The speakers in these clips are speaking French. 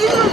Hallelujah.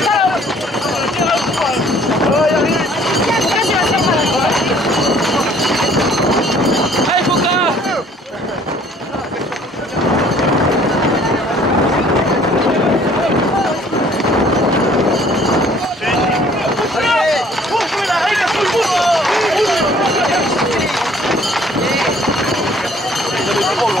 Articule,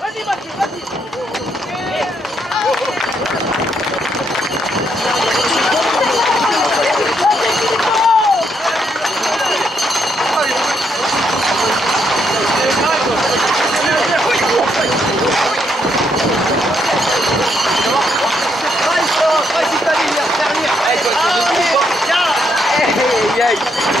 Hey